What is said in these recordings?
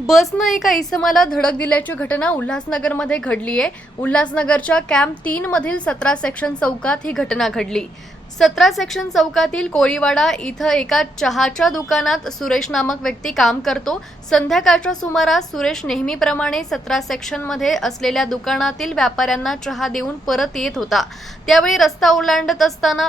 बसनं एका इसमाला धडक दिल्याची घटना उल्हासनगरमध्ये घडली आहे उल्हासनगरच्या कॅम्प तीन मधील सतरा सेक्शन चौकात ही घटना घडली. सतरा सेक्शन चौकातील कोळीवाडा इथं एका चहाच्या दुकानात सुरेश नामक व्यक्ती काम करतो. संध्याकाळच्या सुमारास सुरेश नेहमीप्रमाणे सतरा सेक्शनमध्ये असलेल्या दुकानातील व्यापाऱ्यांना चहा देऊन परत येत होता. त्यावेळी रस्ता ओलांडत असताना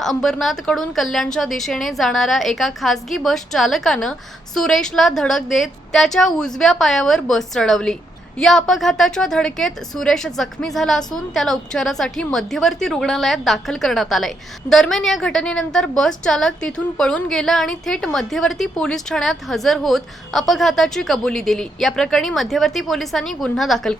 अंबरनाथकडून कल्याणच्या दिशेने जाणाऱ्या एका खासगी बस चालकानं सुरेशला धडक देत त्याच्या उजव्या पायावर बस चढवली. या अपघाताच्या धडकेत सुरेश जखमी झाला असून त्याला उपचारासाठी मध्यवर्ती रुग्णालयात दाखल करण्यात आलंय. दरम्यान या घटनेनंतर बस चालक तिथून पळून गेला आणि थेट मध्यवर्ती पोलीस ठाण्यात हजर होत अपघाताची कबुली दिली. या प्रकरणी मध्यवर्ती पोलिसांनी गुन्हा दाखल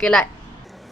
केलाय.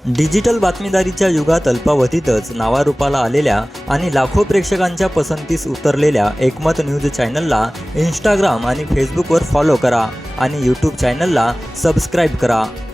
डिजिटल बातमीदारीच्या युगात अल्पावधीतच नावारूपाला आलेल्या आणि लाखो प्रेक्षकांच्या पसंतीस उतरलेल्या एकमत न्यूज चॅनलला इंस्टाग्राम आणि फेसबुकवर फॉलो करा आणि यूट्यूब चॅनलला सबस्क्राईब करा.